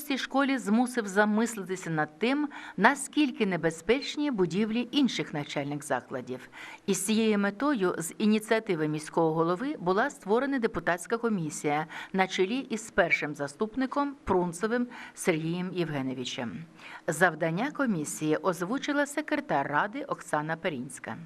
цій школі змусив замислитися над тим, наскільки небезпечні будівлі інших навчальних закладів. І з цією метою з ініціативи міського голови була створена депутатська комісія на чолі із першим заступником Прунцевим Сергієм Євгеновичем. Завдання комісії озвучила секретар ради Оксана Перінська.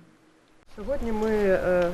Сьогодні ми е,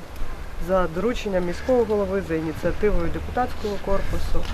за дорученням міського голови, за ініціативою депутатського корпусу,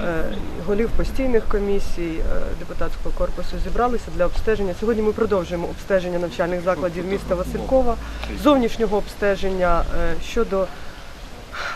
е, голів постійних комісій е, депутатського корпусу зібралися для обстеження. Сьогодні ми продовжуємо обстеження навчальних закладів міста Василькова, зовнішнього обстеження е, щодо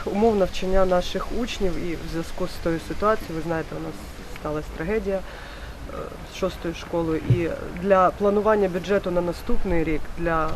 умов навчання наших учнів і в зв'язку з тою ситуацією, ви знаєте, у нас сталася трагедія шостою школою. І для планування бюджету на наступний рік, для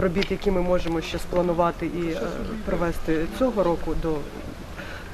робіт, які ми можемо ще спланувати і е, провести цього року до,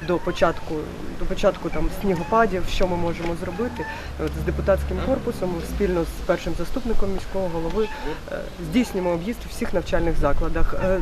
до початку, до початку там снігопадів, що ми можемо зробити. От з депутатським корпусом спільно з першим заступником міського голови е, здійснюємо об'їзд у всіх навчальних закладах. Е,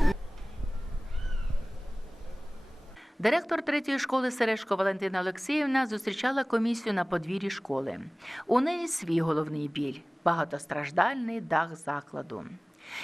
Директор третьої школи Сережко Валентина Олексіївна зустрічала комісію на подвір'ї школи. У неї свій головний біль багатостраждальний дах закладу.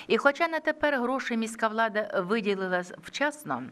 І хоча на тепер гроші міська влада виділила вчасно,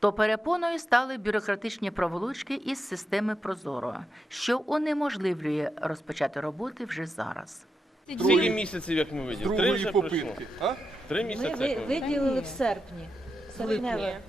то перепоною стали бюрократичні проволочки із системи Прозоро, що унеможливлює розпочати роботи вже зараз. Скільки місяців, як ми З виділи? Три вже попитки. А? Три місяці. ми виділи. виділили в серпні. Серпневе.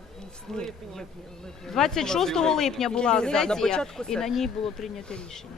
26 липня була Ні, сесія, і на ній було прийнято рішення.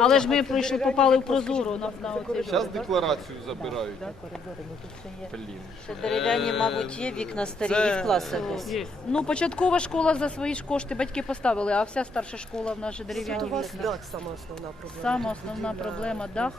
Але ж ми пройшли, попали в прозору на, на оцей Зараз декларацію забирають. Ну. Блін. Ще дерев'яні, мабуть, є вікна старі і в класах десь. Ну, початкова школа за свої ж кошти батьки поставили, а вся старша школа в нас же Тут дерев'яні вас вікна. дах сама основна проблема. Сама основна проблема дах.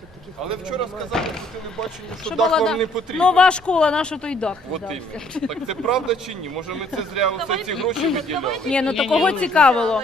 Тут таких Але проблем вчора немає. сказали по телебаченню, що Щоб дах була вам да- не потрібен. Нова школа, наша той дах. От да. іменно. Так це правда чи ні? Може ми це зря оце ці гроші виділяли? Ні, ну то кого цікавило?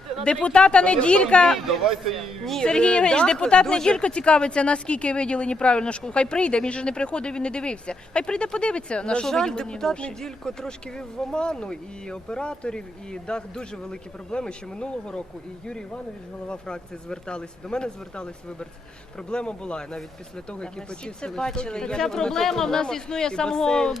Депутата Неділька, Давайте і... Ні, Сергій е, Євгенович, депутат дуже- Неділько цікавиться, наскільки виділені правильно школу. Хай прийде, він же не приходив, він не дивився. Хай прийде, подивиться, на, На що жаль, виділені депутат гроші. Неділько трошки вів в оману і операторів, і дах дуже великі проблеми. Ще минулого року і Юрій Іванович, голова фракції, зверталися. До мене звертались виборці. Проблема була і навіть після того, як і ми всі почистили бачили, стоки, Ця проблема в нас проблема, існує і з самого басейн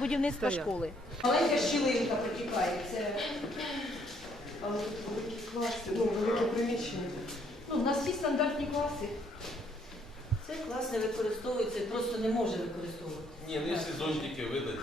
будівництва школи. Маленька щілинка протікає. Це Але тут великі класи, ну велике приміщення. ну, у нас є стандартні класи. Це клас не використовується, просто не може використовувати. Ні, ну якщо зонтики видадіть.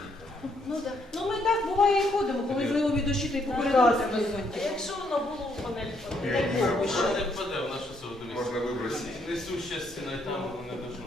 Ну, так. ну ми так буває і ходимо, коли зливові дощі, то й по Так. коридору треба. Якщо воно було